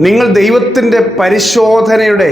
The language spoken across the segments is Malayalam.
നിങ്ങൾ ദൈവത്തിന്റെ പരിശോധനയുടെ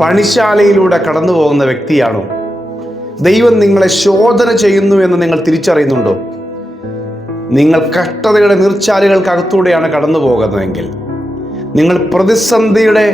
പണിശാലയിലൂടെ കടന്നു പോകുന്ന വ്യക്തിയാണോ? ദൈവം നിങ്ങളെ ശോധന ചെയ്യുന്നു എന്ന് നിങ്ങൾ തിരിച്ചറിയുന്നുണ്ടോ? നിങ്ങൾ കഷ്ടതയുടെ നീർച്ചാലുകൾക്കകത്തൂടെയാണ് കടന്നു പോകുന്നതെങ്കിൽ നിങ്ങൾ പ്രതിസന്ധിയുടെ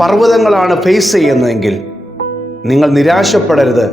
പർവതങ്ങളാണ് ഫേസ് ചെയ്യുന്നതെങ്കിൽ നിങ്ങൾ നിരാശപ്പെടരുത്.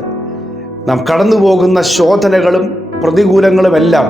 നാം കടന്നു പോകുന്ന ശോധനകളും പ്രതികൂലങ്ങളുമെല്ലാം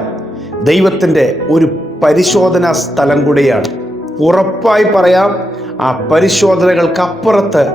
ദൈവത്തിന്റെ ഒരു പരിശോധനാ സ്ഥലം കൂടിയാണ്. ഉറപ്പായി പറയാം ആ പരിശോധനകൾക്കപ്പുറത്ത്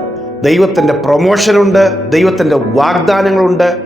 ദൈവത്തിന്റെ പ്രൊമോഷനുണ്ട് ദൈവത്തിന്റെ വാഗ്ദാനങ്ങളുണ്ട്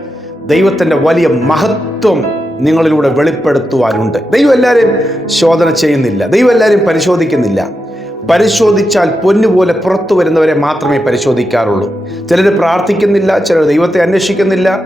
ദൈവത്തിന്റെ വലിയ മഹത്വം നിങ്ങളിലൂടെ വെളിപ്പെടുത്തുവാനുണ്ട്. ദൈവം എല്ലാവരെയും ശോധന ചെയ്യുന്നില്ല ദൈവം എല്ലാവരെയും പരിശോധിക്കുന്നില്ല. പരിശോധിച്ചാൽ പൊന്നുപോലെ പുറത്തു വരുന്നവരെ മാത്രമേ പരിശോധിക്കാറുള്ളൂ. ചിലർ പ്രാർത്ഥിക്കുന്നില്ല ചിലർ ദൈവത്തെ അന്വേഷിക്കുന്നില്ല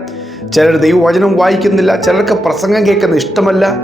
ചിലർ ദൈവവചനം വായിക്കുന്നില്ല ചിലർക്ക് പ്രസംഗം കേൾക്കുന്ന ഇഷ്ടമല്ല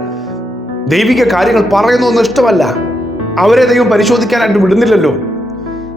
ദൈവിക കാര്യങ്ങൾ പറയുന്നൊന്നും ഇഷ്ടമല്ല. അവരെ ദൈവം പരിശോധിക്കാനായിട്ട് വിടുന്നില്ലല്ലോ.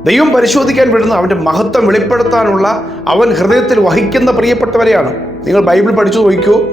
ദൈവം പരിശോധിക്കാൻ വിടുന്ന അവന്റെ മഹത്വം വെളിപ്പെടുത്താനുള്ള അവൻ ഹൃദയത്തിൽ വഹിക്കുന്ന പ്രിയപ്പെട്ടവരെയാണ്. നിങ്ങൾ ബൈബിൾ പഠിച്ചു നോക്കൂ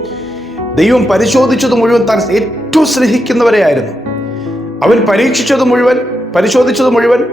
ദൈവം പരിശോധിച്ചത് മുഴുവൻ താൻ ഏറ്റവും സ്നേഹിക്കുന്നവരെയായിരുന്നു. അവൻ പരീക്ഷിച്ചത് മുഴുവൻ പരിശോധിച്ചത് മുഴുവൻ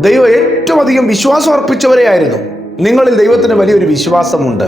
ദൈവം ഏറ്റവും അധികം വിശ്വാസം അർപ്പിച്ചവരെയായിരുന്നു. നിങ്ങളിൽ ദൈവത്തിന് വലിയൊരു വിശ്വാസമുണ്ട്.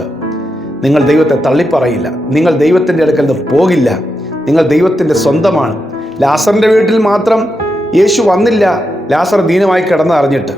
നിങ്ങൾ ദൈവത്തെ തള്ളിപ്പറയില്ല. നിങ്ങൾ ദൈവത്തിന്റെ അടുക്കൽ നിന്ന് പോകില്ല. നിങ്ങൾ ദൈവത്തിന്റെ സ്വന്തമാണ്. ലാസറിന്റെ വീട്ടിൽ മാത്രം യേശു വന്നില്ല. ലാസർ ദീനമായി കിടന്നറിഞ്ഞിട്ട്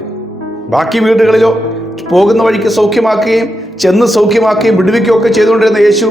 ബാക്കി വീടുകളിലോ പോകുന്ന വഴിക്ക് സൗഖ്യമാക്കുകയും ചെന്ന് സൗഖ്യമാക്കുകയും വിടുവിക്കുകയും ഒക്കെ ചെയ്തുകൊണ്ടിരുന്ന യേശു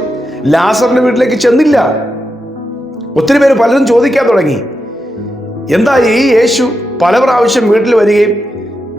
ലാസറിന്റെ വീട്ടിലേക്ക് ചെന്നില്ല. ഒത്തിരി പേര് പലരും ചോദിക്കാൻ തുടങ്ങി. എന്താ ഈ യേശു പല പ്രാവശ്യം വീട്ടിൽ വരികയും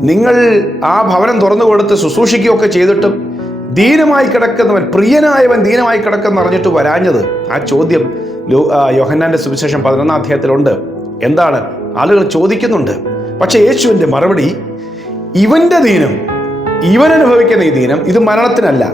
നിങ്ങൾ ആ ഭവനം തുറന്നു കൊടുത്ത് ശുശ്രൂഷിക്കുകയൊക്കെ ചെയ്തിട്ടും ദീനമായി കിടക്കുന്നവൻ പ്രിയനായവൻ ദീനമായി കിടക്കുന്ന അറിഞ്ഞിട്ട് വരാഞ്ഞത് ആ ചോദ്യം യോഹന്നാന്റെ സുവിശേഷം പതിനൊന്നാം അധ്യായത്തിലുണ്ട്. എന്താണ്? ആളുകൾ ചോദിക്കുന്നുണ്ട്. പക്ഷെ യേശുവിന്റെ മറുപടി ഇവന്റെ ദീനം ഇവൻ അനുഭവിക്കുന്ന ഈ ദീനം ഇത് മരണത്തിനല്ല.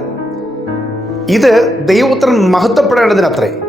ഇത് ദൈവപുത്രൻ മഹത്വപ്പെടേണ്ടതിനത്രേ.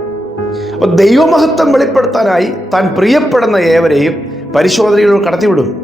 അപ്പൊ ദൈവമഹത്വം വെളിപ്പെടുത്താനായി താൻ പ്രിയപ്പെടുന്ന ഏവരെയും പരിശോധനയിലൂടെ കടത്തിവിടും.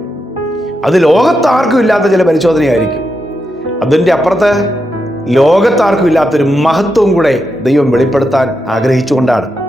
അത് ലോകത്താർക്കും ഇല്ലാത്ത ചില പരിശോധനയായിരിക്കും. അതിന്റെ അപ്പുറത്ത് ലോകത്താർക്കും ഇല്ലാത്തൊരു മഹത്വവും കൂടെ ദൈവം വെളിപ്പെടുത്താൻ ആഗ്രഹിച്ചുകൊണ്ടാണ്.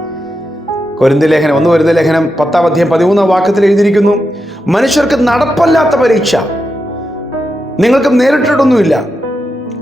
കൊരിന്ത ലേഖനം ഒന്ന് കൊരിന്ത ലേഖനം പത്താം അധ്യായം പതിമൂന്നാം വാക്യത്തിൽ എഴുതിയിരിക്കുന്നു. മനുഷ്യർക്ക് നടപ്പല്ലാത്ത പരീക്ഷ. നിങ്ങൾക്ക് നേരിട്ടിട്ടൊന്നുമില്ല.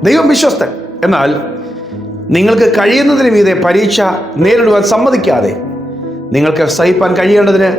ദൈവം വിശ്വസ്തൻ. എന്നാൽ നിങ്ങൾക്ക് കഴിയുന്നതിന് മീതെ പരീക്ഷ നേരിടുവാൻ സമ്മതിക്കാതെ നിങ്ങൾക്ക് സഹിപ്പാൻ കഴിയേണ്ടതിന്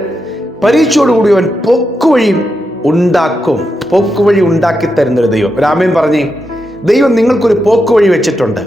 പരീക്ഷയോടുകൂടി അവൻ പൊക്കുവഴി ഉണ്ടാക്കും. പോക്കുവഴി ഉണ്ടാക്കി തരുന്നൊരു ദൈവം. രാമൻ പറഞ്ഞേ ദൈവം നിങ്ങൾക്കൊരു പോക്കുവഴി വെച്ചിട്ടുണ്ട്.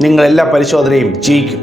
നിങ്ങൾ എല്ലാ പരിശോധനയും ജയിക്കും.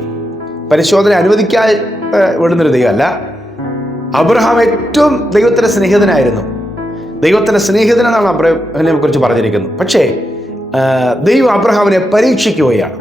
പരിശോധന അനുവദിക്കാൻ ഏഹ്, വിടുന്നൊരു ദൈവമല്ല. അബ്രഹാം ഏറ്റവും ദൈവത്തിന്റെ സ്നേഹിതനായിരുന്നു. ദൈവത്തിന്റെ സ്നേഹിതനെന്നാണ് അബ്രഹാമിനെ കുറിച്ച് പറഞ്ഞിരിക്കുന്നത് പക്ഷേ ദൈവം അബ്രഹാമിനെ പരീക്ഷിക്കുകയാണ്.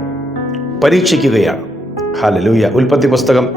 പരീക്ഷിക്കുകയാണ്. ഹാലലൂയ ഉൽപ്പത്തി പുസ്തകം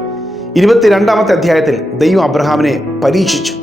ഇരുപത്തിരണ്ടാമത്തെ അധ്യായത്തിൽ ദൈവം അബ്രഹാമിനെ പരീക്ഷിച്ചു.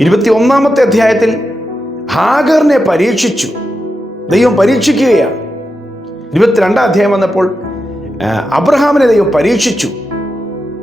ഇരുപത്തി ഒന്നാമത്തെ അധ്യായത്തിൽ ഹാഗറിനെ പരീക്ഷിച്ചു. ദൈവം പരീക്ഷിക്കുകയാണ്. ഇരുപത്തിരണ്ടാം അധ്യായം വന്നപ്പോൾ അബ്രഹാമിനെ ദൈവം പരീക്ഷിച്ചു.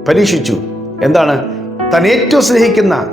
പരീക്ഷിച്ചു. എന്താണ്? താൻ ഏറ്റവും സ്നേഹിക്കുന്ന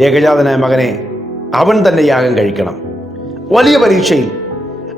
ഏകജാതനായ മകനെ അവൻ തന്നെ യാഗം കഴിക്കണം. വലിയ പരീക്ഷയിൽ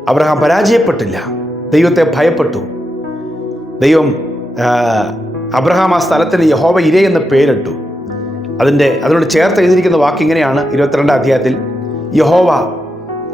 അബ്രഹാം പരാജയപ്പെട്ടില്ല. ദൈവത്തെ ഭയപ്പെട്ടു. ദൈവം അബ്രഹാം ആ സ്ഥലത്തിന് യഹോവ ഇരേ എന്ന് പേരിട്ടു. അതിന്റെ അതിനോട് ചേർത്ത് എഴുതിയിരിക്കുന്ന വാക്ക് ഇങ്ങനെയാണ് ഇരുപത്തിരണ്ടാം അധ്യായത്തിൽ യഹോവ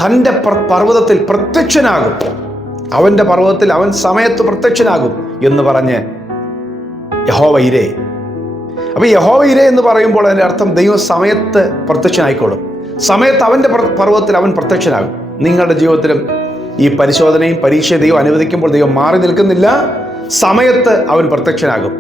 തന്റെ പർവതത്തിൽ പ്രത്യക്ഷനാകും. അവന്റെ പർവതത്തിൽ അവൻ സമയത്ത് പ്രത്യക്ഷനാകും എന്ന് പറഞ്ഞ് യഹോവ ഇരേ. അപ്പൊ യഹോവ എന്ന് പറയുമ്പോൾ അതിന്റെ അർത്ഥം ദൈവം സമയത്ത് പ്രത്യക്ഷനായിക്കോളും സമയത്ത് അവന്റെ പർവതത്തിൽ അവൻ പ്രത്യക്ഷനാകും. നിങ്ങളുടെ ജീവിതത്തിലും ഈ പരിശോധനയും പരീക്ഷയും ദൈവം അനുവദിക്കുമ്പോൾ ദൈവം മാറി നിൽക്കുന്നില്ല. സമയത്ത് അവൻ പ്രത്യക്ഷനാകും.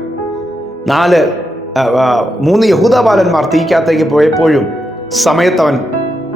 നാല് മൂന്ന് ആ, മൂന്ന് യഹൂദാബാലന്മാർ തീക്കാത്തേക്ക് പോയപ്പോഴും സമയത്ത് അവൻ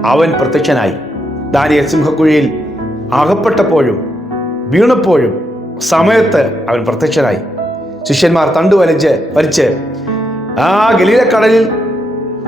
അവൻ പ്രത്യക്ഷനായി. ദാനിയ സിംഹക്കുഴിയിൽ അകപ്പെട്ടപ്പോഴും വീണപ്പോഴും സമയത്ത് അവൻ പ്രത്യക്ഷനായി. ശിഷ്യന്മാർ തണ്ടു വലിച്ച് വലിച്ച് ആ ഗലീലക്കടലിൽ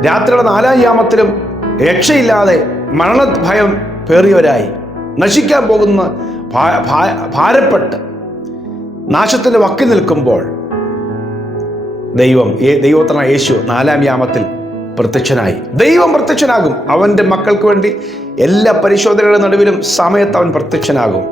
രാത്രിയുടെ നാലാം യാമത്തിലും രക്ഷയില്ലാതെ മരണ ഭയം പേറിയവരായി. നശിക്കാൻ പോകുന്ന ഭാരപ്പെട്ട് നാശത്തിന്റെ വക്കിൽ നിൽക്കുമ്പോൾ ദൈവം ഏ- യേശു നാലാം യാമത്തിൽ പ്രത്യക്ഷനായി. ദൈവം പ്രത്യക്ഷനാകും. അവന്റെ മക്കൾക്ക് വേണ്ടി എല്ലാ പരിശോധനകളുടെ നടുവിലും സമയത്ത് അവൻ പ്രത്യക്ഷനാകും.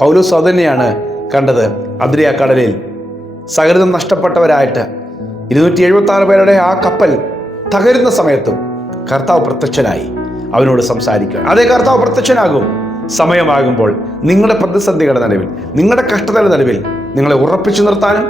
പൗലോസ് അതുതന്നെയാണ് കണ്ടത്. അദ്രിയ കടലിൽ സഹൃദം നഷ്ടപ്പെട്ടവരായിട്ട്. ഇരുന്നൂറ്റി എഴുപത്തി ആറ് പേരുടെ ആ കപ്പൽ തകരുന്ന സമയത്തും കർത്താവ് പ്രത്യക്ഷനായി അവനോട് സംസാരിക്കുക. അതേ കർത്താവ് പ്രത്യക്ഷനാകും. സമയമാകുമ്പോൾ നിങ്ങളുടെ പ്രതിസന്ധികളുടെ നടുവിൽ നിങ്ങളുടെ കഷ്ടതയുടെ നടുവിൽ നിങ്ങളെ ഉറപ്പിച്ചു നിർത്താനും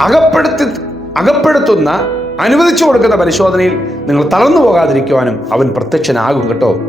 അകപ്പെടുത്തി അകപ്പെടുത്തുന്ന അനുവദിച്ചു കൊടുക്കുന്ന പരിശോധനയിൽ നിങ്ങൾ തളർന്നു പോകാതിരിക്കുവാനും അവൻ പ്രത്യക്ഷനാകും കേട്ടോ.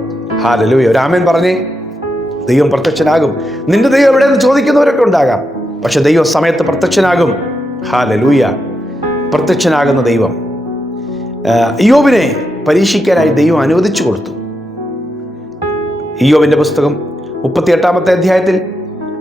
ഹാലലൂയ. രാമൻ പറഞ്ഞേ. ദൈവം പ്രത്യക്ഷനാകും. നിന്റെ ദൈവം എവിടെയെന്ന് ചോദിക്കുന്നവരൊക്കെ ഉണ്ടാകാം. പക്ഷെ ദൈവം സമയത്ത് പ്രത്യക്ഷനാകും. ഹാലലൂയ. പ്രത്യക്ഷനാകുന്ന ദൈവം. ഇയോബിനെ പരീക്ഷിക്കാനായി ദൈവം അനുവദിച്ചു കൊടുത്തു. ഇയോബിന്റെ പുസ്തകം മുപ്പത്തിയെട്ടാമത്തെ അധ്യായത്തിൽ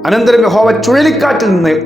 അനന്തരം യഹോവ ചുഴലിക്കാറ്റിൽ നിന്ന്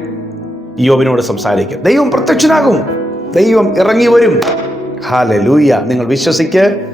യോബിനോട് സംസാരിക്കുക ദൈവം പ്രത്യക്ഷനാകും. ദൈവം ഇറങ്ങി വരും. ഹാലലൂയ. നിങ്ങൾ വിശ്വസിക്ക്.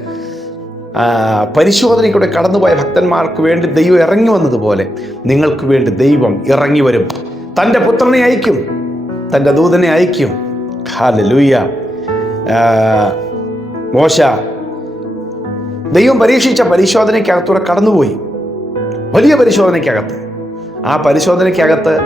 പരിശോധനയ്ക്കൂടെ കടന്നുപോയ ഭക്തന്മാർക്ക് വേണ്ടി ദൈവം ഇറങ്ങി വന്നതുപോലെ നിങ്ങൾക്ക് വേണ്ടി ദൈവം ഇറങ്ങി വരും. തന്റെ പുത്രനെ അയക്കും. തന്റെ ദൂതനെ അയക്കും. ഹാലലൂയ. മോശ. ദൈവം പരീക്ഷിച്ച പരിശോധനയ്ക്കകത്തൂടെ കടന്നുപോയി. വലിയ പരിശോധനയ്ക്കകത്ത്. ആ പരിശോധനയ്ക്കകത്ത്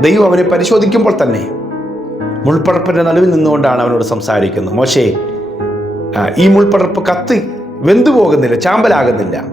ദൈവം അവനെ പരിശോധിക്കുമ്പോൾ തന്നെ മുൾപ്പടപ്പിന്റെ നടുവിൽ നിന്നുകൊണ്ടാണ് അവനോട് സംസാരിക്കുന്നത്. മോശേ ഈ മുൾപ്പടർപ്പ് കത്തി വെന്തു പോകുന്നില്ല ചാമ്പലാകുന്നില്ല.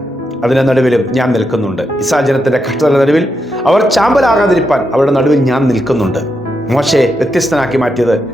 അതിന്റെ നടുവിലും ഞാൻ നിൽക്കുന്നുണ്ട്. ഇസാചനത്തിന്റെ കഷ്ടതയുടെ നടുവിൽ അവർ ചാമ്പലാകാതിരിപ്പാൻ അവരുടെ നടുവിൽ ഞാൻ നിൽക്കുന്നുണ്ട്. മോശയെ വ്യത്യസ്തനാക്കി മാറ്റിയത്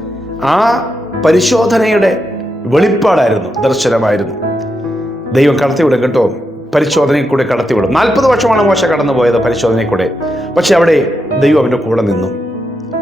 ആ പരിശോധനയുടെ വെളിപ്പാടായിരുന്നു ദർശനമായിരുന്നു. ദൈവം കടത്തിവിടും കേട്ടോ. പരിശോധനയിൽ കൂടെ കടത്തിവിടും. നാൽപ്പത് വർഷമാണ് മോശ കടന്നുപോയത് പരിശോധനയിൽ കൂടെ. പക്ഷെ അവിടെ ദൈവം അവന്റെ കൂടെ നിന്നു.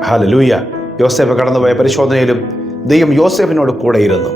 ഹാല ലൂയ യോസേഫ് കടന്നുപോയ പരിശോധനയിലും ദൈവം യോസേഫിനോട് കൂടെ ഇരുന്നു.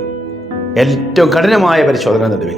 ഏറ്റവും കഠിനമായ പരിശോധന നടുവിൽ.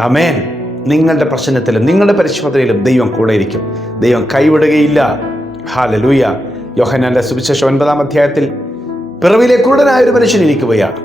അമേൻ നിങ്ങളുടെ പ്രശ്നത്തിലും നിങ്ങളുടെ പരിശോധനയിലും ദൈവം കൂടെ ഇരിക്കും. ദൈവം കൈവിടുകയില്ല. ഹാലലൂയ യോഹനാന്റെ സുവിശേഷം ഒൻപതാം അധ്യായത്തിൽ പിറവിലെ കുരുടനായ ഒരു മനുഷ്യൻ ഇരിക്കുകയാണ്.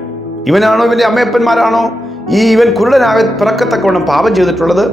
ഇവനാണോ ഇവന്റെ അമ്മയപ്പന്മാരാണോ? ഈ ഇവൻ കുരുടനായ പിറക്കത്തക്കവണ്ണം പാപം ചെയ്തിട്ടുള്ളത്?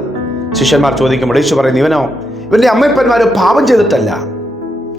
ശിഷ്യന്മാർ ചോദിക്കുമ്പോൾ യേശു പറയുന്നു ഇവനോ ഇവന്റെ അമ്മയപ്പന്മാരോ പാപം ചെയ്തിട്ടല്ല.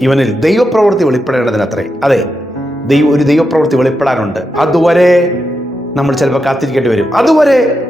ഇവനിൽ ദൈവപ്രവൃത്തി വെളിപ്പെടേണ്ടതിനത്രേ. അതെ ദൈവ ഒരു ദൈവപ്രവൃത്തി വെളിപ്പെടാനുണ്ട്. അതുവരെ നമ്മൾ ചിലപ്പോൾ കാത്തിരിക്കേണ്ടി വരും. അതുവരെ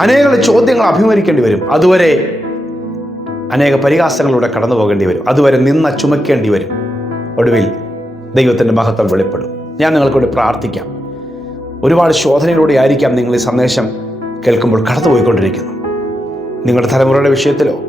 അനേക ചോദ്യങ്ങൾ അഭിമുഖീകരിക്കേണ്ടി വരും. അതുവരെ അനേക പരിഹാസങ്ങളിലൂടെ കടന്നു പോകേണ്ടി വരും. അതുവരെ നിന്ന ചുമക്കേണ്ടി വരും. ഒടുവിൽ ദൈവത്തിന്റെ മഹത്വം വെളിപ്പെടും. ഞാൻ നിങ്ങൾക്കൂടി പ്രാർത്ഥിക്കാം. ഒരുപാട് ശോധനയിലൂടെ ആയിരിക്കാം നിങ്ങൾ ഈ സന്ദേശം കേൾക്കുമ്പോൾ കടന്നുപോയിക്കൊണ്ടിരിക്കുന്നു. നിങ്ങളുടെ തലമുറയുടെ വിഷയത്തിലോ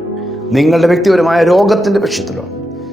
നിങ്ങളുടെ വ്യക്തിപരമായ രോഗത്തിന്റെ വിഷയത്തിലോ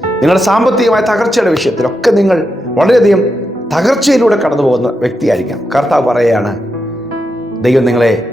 നിങ്ങളുടെ സാമ്പത്തികമായ തകർച്ചയുടെ വിഷയത്തിലോ ഒക്കെ നിങ്ങൾ വളരെയധികം തകർച്ചയിലൂടെ കടന്നു പോകുന്ന വ്യക്തിയായിരിക്കാം. കർത്താവ് പറയുകയാണ് ദൈവം നിങ്ങളെ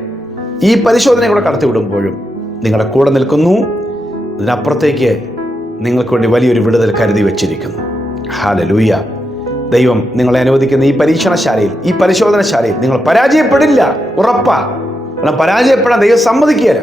ഈ പരിശോധനയിലൂടെ കടത്തിവിടുമ്പോഴും നിങ്ങളുടെ കൂടെ നിൽക്കുന്നു. അതിനപ്പുറത്തേക്ക് നിങ്ങൾക്ക് വേണ്ടി വലിയൊരു വിടുതൽ കരുതി വെച്ചിരിക്കുന്നു. ഹാലലൂയ. ദൈവം നിങ്ങളെ അനുവദിക്കുന്ന ഈ പരീക്ഷണശാലയിൽ ഈ പരിശോധനശാലയിൽ നിങ്ങൾ പരാജയപ്പെടില്ല ഉറപ്പാ. കാരണം പരാജയപ്പെടാൻ ദൈവം സമ്മതിക്കുകയില്ല.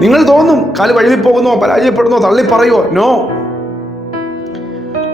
നിങ്ങൾ തോന്നും കാൽ വഴുതി പോകുന്നോ പരാജയപ്പെടുന്നോ തള്ളി പറയുമോ നോ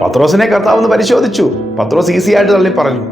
പത്രോസിനെ കർത്താവ് പരിശോധിച്ചു. പത്രോസ് ഈസി ആയിട്ട് തള്ളി പറഞ്ഞു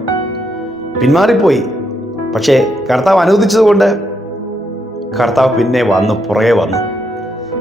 പിന്മാറിപ്പോയി. പക്ഷേ കർത്താവ് അനുവദിച്ചതുകൊണ്ട് കർത്താവ് പിന്നെ വന്നു പുറകെ വന്നു.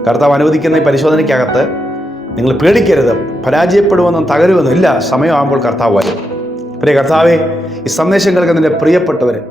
കർത്താവ് അനുവദിക്കുന്ന ഈ പരിശോധനയ്ക്കകത്ത് നിങ്ങൾ പേടിക്കരുത്. പരാജയപ്പെടുമെന്നും തകരുമെന്നും ഇല്ല. സമയമാകുമ്പോൾ കർത്താവ് വരും. പ്രിയ കർത്താവെ ഈ സന്ദേശം കേൾക്കുന്നതിന്റെ പ്രിയപ്പെട്ടവർ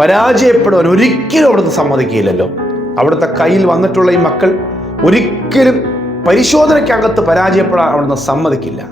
പരാജയപ്പെടുവാൻ ഒരിക്കലും അവിടുന്ന് സമ്മതിക്കില്ലല്ലോ അവിടുത്തെ കയ്യിൽ വന്നിട്ടുള്ള ഈ മക്കൾ ഒരിക്കലും പരിശോധനയ്ക്കകത്ത് പരാജയപ്പെടാൻ അവിടുന്ന് സമ്മതിക്കില്ല.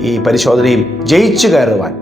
ഈ പരിശോധനയിൽ ജയിച്ചു കയറുവാൻ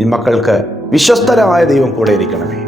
ഈ മക്കൾക്ക് വിശ്വസ്തരായ ദൈവം കൂടെ ഇരിക്കണമേ.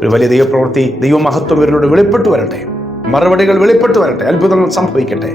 ഒരു വലിയ ദൈവപ്രവൃത്തി ദൈവമഹത്വം ഇവരിലൂടെ വെളിപ്പെട്ടു വരട്ടെ. മറുപടികൾ വെളിപ്പെട്ടു വരട്ടെ. അത്ഭുതങ്ങൾ സംഭവിക്കട്ടെ.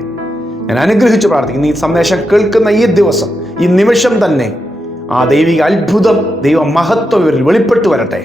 ഞാൻ അനുഗ്രഹിച്ചു പ്രാർത്ഥിക്കുന്നു. ഈ സന്ദേശം കേൾക്കുന്ന ഈ ദിവസം ഈ നിമിഷം തന്നെ ആ ദൈവിക അത്ഭുതം ദൈവ മഹത്വം ഇവരിൽ വെളിപ്പെട്ടു വരട്ടെ.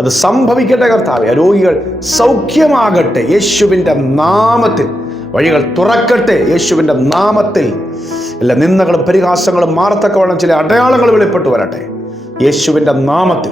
അത് സംഭവിക്കട്ടെ കർത്താവെ. ആ രോഗികൾ സൗഖ്യമാകട്ടെ. യേശുവിന്റെ നാമത്തിൽ വഴികൾ തുറക്കട്ടെ. യേശുവിന്റെ നാമത്തിൽ എല്ലാ നിന്ദകളും പരിഹാസങ്ങളും മാറത്തക്കവണ്ണം ചില അടയാളങ്ങൾ വെളിപ്പെട്ടു വരട്ടെ. യേശുവിന്റെ നാമത്തിൽ.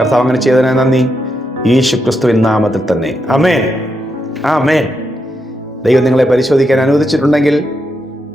കർത്താവ് അങ്ങനെ ചെയ്തതിനെ നന്ദി. യേശു ക്രിസ്തുവിൻ നാമത്തിൽ തന്നെ. അമേൻ ആമേൻ. ദൈവം നിങ്ങളെ പരിശോധിക്കാൻ അനുവദിച്ചിട്ടുണ്ടെങ്കിൽ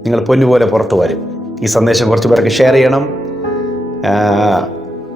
നിങ്ങൾ പൊന്നുപോലെ പുറത്തു വരും. ഈ സന്ദേശം കുറച്ച് പേർക്ക് ഷെയർ ചെയ്യണം.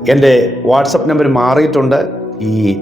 എന്റെ വാട്സപ്പ് നമ്പർ മാറിയിട്ടുണ്ട്. ഈ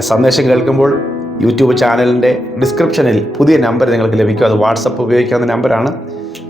സന്ദേശം കേൾക്കുമ്പോൾ യൂട്യൂബ് ചാനലിന്റെ ഡിസ്ക്രിപ്ഷനിൽ പുതിയ നമ്പർ നിങ്ങൾക്ക് ലഭിക്കും. അത് വാട്സപ്പ് ഉപയോഗിക്കാവുന്ന നമ്പറാണ്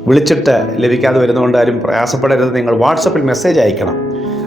വിളിച്ചിട്ട് ലഭിക്കാതെ വരുന്നതുകൊണ്ട് ആരും പ്രയാസപ്പെടരുത്. നിങ്ങൾ വാട്സപ്പിൽ മെസ്സേജ് അയക്കണം.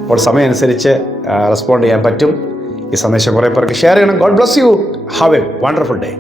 അപ്പോൾ സമയം അനുസരിച്ച് റെസ്പോണ്ട് ചെയ്യാൻ പറ്റും. ഈ സന്ദേശം കുറേ പേർക്ക് ഷെയർ ചെയ്യണം. God bless you have a wonderful day